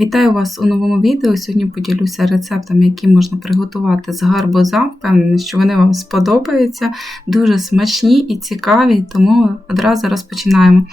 Вітаю вас у новому відео. Сьогодні поділюся рецептами, які можна приготувати з гарбуза. Впевнена, що вони вам сподобаються. Дуже смачні і цікаві, тому одразу розпочинаємо.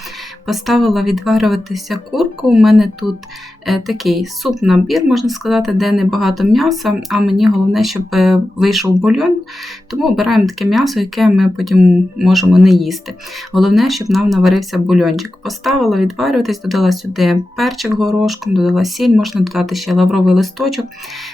Поставила відварюватися курку. У мене тут е, такий суп-набір, можна сказати, де небагато м'яса, а мені головне, щоб е, вийшов бульйон. Тому обираємо таке м'ясо, яке ми потім можемо не їсти. Головне, щоб нам наварився бульйончик. Поставила відварюватись, додала сюди перчик горошком, додала сіль, можна додати ще лавровий листочок.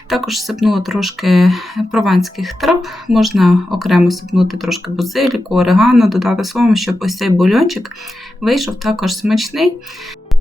Також сипнула трошки прованських трав, можна окремо сипнути трошки базиліку, орегано, додати словом, щоб ось цей бульончик вийшов також смачний.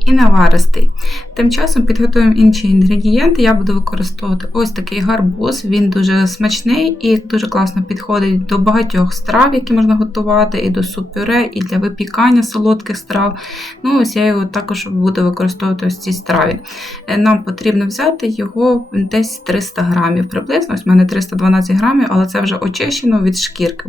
І наваристий. Тим часом підготуємо інші інгредієнти. Я буду використовувати ось такий гарбуз, він дуже смачний і дуже класно підходить до багатьох страв, які можна готувати, і до суп-пюре, і для випікання солодких страв. Ну, ось Я його також буду використовувати в цій страві. Е, нам потрібно взяти його десь 300 грамів приблизно. Ось в мене 312 грамів, але це вже очищено від шкірки,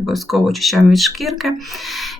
обов'язково очищаємо від шкірки.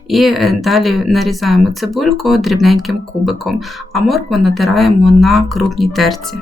І е, далі нарізаємо цибульку дрібненьким кубиком а моркву натираємо на крупній терці.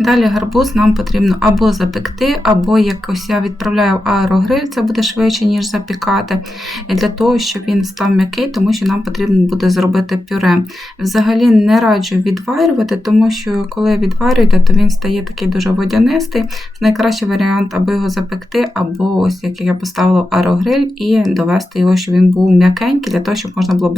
Далі гарбуз нам потрібно або запекти, або якось я відправляю в аерогриль, це буде швидше, ніж запікати, для того, щоб він став м'який, тому що нам потрібно буде зробити пюре. Взагалі не раджу відварювати, тому що коли відварюєте, то він стає такий дуже водянистий. Найкращий варіант, або його запекти, або ось як я поставила в аерогриль, і довести його, щоб він був м'якенький, для того, щоб можна було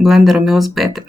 блендером його збити.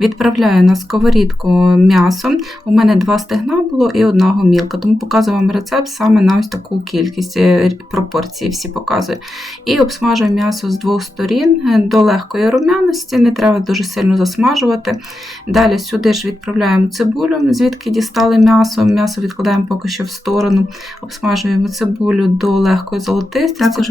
Відправляю на сковорідку м'ясо. У мене два стегна було і одне одного мілка. Тому показую вам рецепт саме на ось таку кількість е, пропорції всі показую. І обсмажую м'ясо з двох сторін е, до легкої рум'яності, не треба дуже сильно засмажувати. Далі сюди ж відправляємо цибулю, звідки дістали м'ясо. М'ясо відкладаємо поки що в сторону, обсмажуємо цибулю до легкої золотисті. Також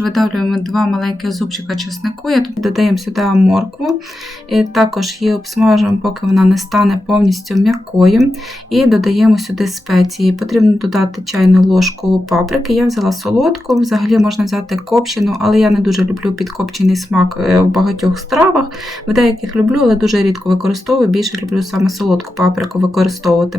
видавлюємо два маленькі зубчика чеснику. Я тут додаємо сюди моркву, і також її обсмажуємо, поки вона не стане повністю м'якою. І додаємо сюди спеції спеції. Потрібно додати чайну ложку паприки. Я взяла солодку, взагалі можна взяти копчену, але я не дуже люблю підкопчений смак е, в багатьох стравах. В деяких люблю, але дуже рідко використовую. Більше люблю саме солодку паприку використовувати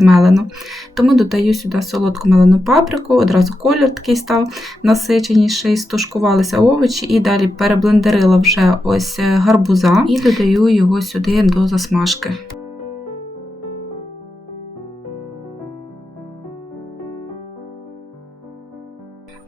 мелену. Тому додаю сюди солодку мелену паприку, одразу колір такий став насиченіший, стушкувалися овочі і далі переблендерила вже ось е, гарбуза і додаю його сюди до засмажки.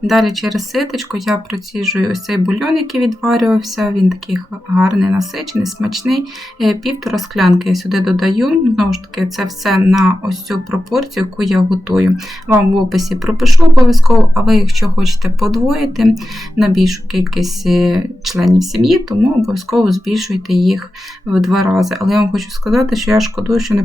Далі через ситочку я проціжую ось цей бульйон, який відварювався, він такий гарний, насичений, смачний. Е, півтора склянки я сюди додаю. Знову ж таки, це все на ось цю пропорцію, яку я готую. Вам в описі пропишу обов'язково, а ви, якщо хочете подвоїти на більшу кількість е, членів сім'ї, тому обов'язково збільшуйте їх в два рази. Але я вам хочу сказати, що я шкодую, що не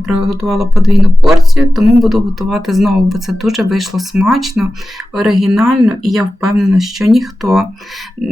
приготувала подвійну порцію, тому буду готувати знову, бо це дуже вийшло смачно, оригінально. І я впевнена, що ніхто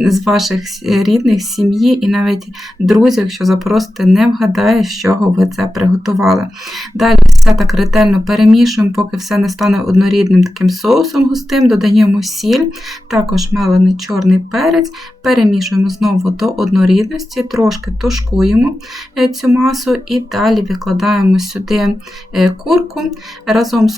з ваших рідних, сім'ї і навіть друзів, якщо запросите, не вгадає, з чого ви це приготували. Далі все так ретельно перемішуємо, поки все не стане однорідним таким соусом густим, додаємо сіль, також мелений чорний перець, перемішуємо знову до однорідності, трошки тушкуємо е, цю масу і далі викладаємо сюди е, курку. Разом з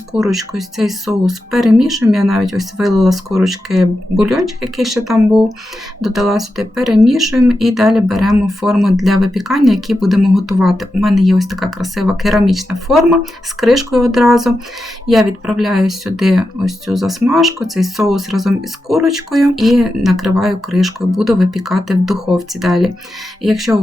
курочкою цей соус перемішуємо. Я навіть ось вилила з курочки трошки бульончик, який ще там був, додала сюди, перемішуємо і далі беремо форму для випікання, які будемо готувати. У мене є ось така красива керамічна форма з кришкою одразу. Я відправляю сюди ось цю засмажку, цей соус разом із курочкою і накриваю кришкою, буду випікати в духовці далі. Якщо у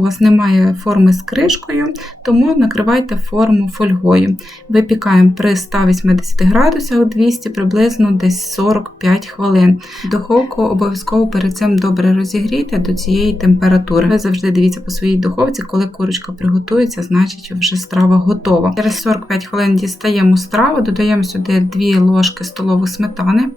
вас немає форми з кришкою, тому накривайте форму фольгою. Випікаємо при 180 градусах 200 приблизно десь 45 хвилин хвилин. Духовку обов'язково перед цим добре розігрійте до цієї температури. Ви завжди дивіться по своїй духовці, коли курочка приготується, значить вже страва готова. Через 45 хвилин дістаємо страву, додаємо сюди 2 ложки столової сметани,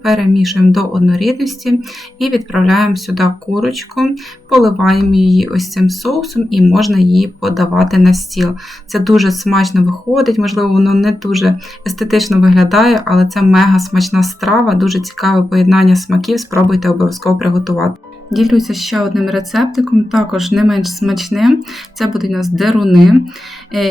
перемішуємо до однорідності і відправляємо сюди курочку, поливаємо її ось цим соусом і можна її подавати на стіл. Це дуже смачно виходить, можливо, воно не дуже естетично виглядає, але це мега смачна страва, дуже цікаве поєднання смаків. Спробуйте обов'язково приготувати. Ділюся ще одним рецептиком, також не менш смачним. Це будуть у нас деруни е,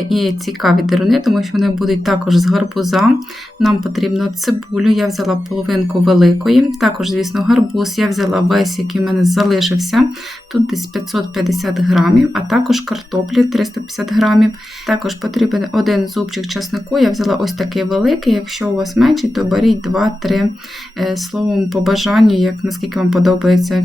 і цікаві деруни, тому що вони будуть також з гарбуза. Нам потрібно цибулю, я взяла половинку великої, також, звісно, гарбуз. Я взяла весь, який в мене залишився. Тут десь 550 грамів, а також картоплі 350 грамів. Також потрібен один зубчик часнику. Я взяла ось такий великий. Якщо у вас менший, то беріть 2-3 е, словом по бажанню, як наскільки вам подобається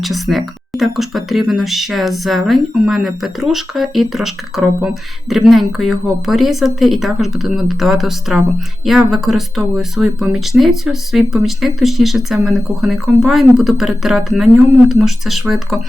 часник. Також потрібно ще зелень, у мене петрушка і трошки кропу. Дрібненько його порізати і також будемо додавати у страву. Я використовую свою помічницю, свій помічник, точніше, це в мене кухонний комбайн, буду перетирати на ньому, тому що це швидко.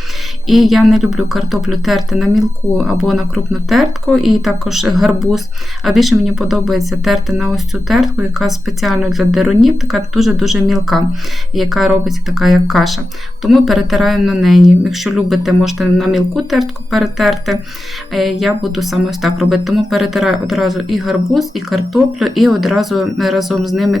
І я не люблю картоплю терти на мілку або на крупну тертку, і також гарбуз. А більше мені подобається терти на ось цю тертку, яка спеціально для дерунів, така дуже-дуже мілка, яка робиться така, як каша. Тому перетираю на неї. Якщо любите, можете на мілку тертку перетерти. Е, я буду саме ось так робити. Тому перетираю одразу і гарбуз, і картоплю, і одразу разом з ними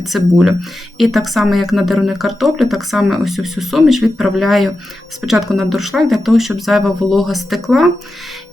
цибулю. І так само, як на деруни картоплю, так само ось всю суміш відправляю спочатку на дуршлаг, для того, щоб зайва волога стекла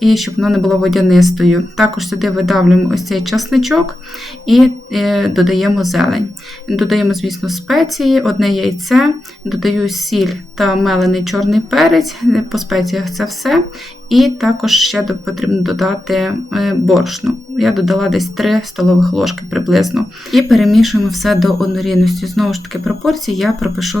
і щоб вона не була водянистою. Також сюди видавлюємо ось цей часничок і е, додаємо зелень. Додаємо, звісно, спеції, одне яйце, додаю сіль та мелений чорний перець, по спеціях це все. І також ще потрібно додати е, борошну. Я додала десь 3 столових ложки приблизно. І перемішуємо все до однорідності. Знову ж таки, пропорції я пропишу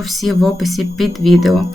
всі в описі під відео.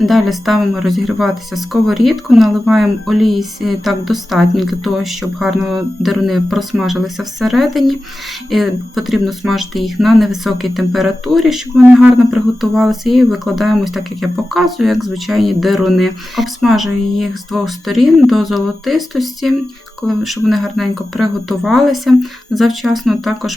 Далі ставимо розігріватися сковорідку, наливаємо олії так достатньо для того, щоб гарно деруни просмажилися всередині. І потрібно смажити їх на невисокій температурі, щоб вони гарно приготувалися. І викладаємо так, як я показую, як звичайні деруни. Обсмажую їх з двох сторін до золотистості, коли щоб вони гарненько приготувалися. Завчасно також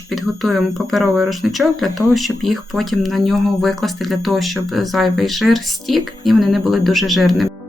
підготуємо паперовий рушничок для того, щоб їх потім на нього викласти, для того, щоб зайвий жир стік і вони не були дуже жирними.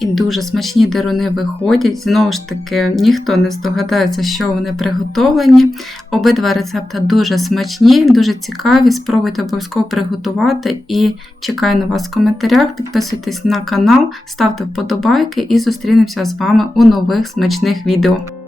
І дуже смачні деруни виходять. Знову ж таки, ніхто не здогадається, що вони приготовлені. Обидва рецепти дуже смачні, дуже цікаві. Спробуйте обов'язково приготувати і чекаю на вас в коментарях. Підписуйтесь на канал, ставте вподобайки і зустрінемося з вами у нових смачних відео.